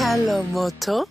Hello, Moto.